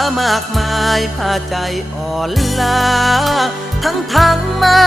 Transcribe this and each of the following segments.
ามากมายพาใจอ่อนล้าทั้งทั้งไม่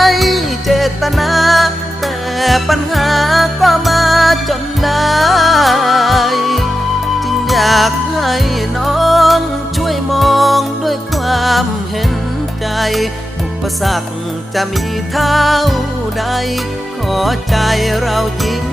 เจตนา แต่ปัญหาก็มาจนได้ จึงอยากให้น้องช่วยมองด้วยความเห็นใจ อุปสรรคจะมีเท่าใด ขอใจเรายิ้ม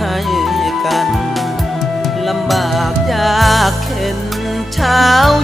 ให้กันลำบากยากเข็นเช้า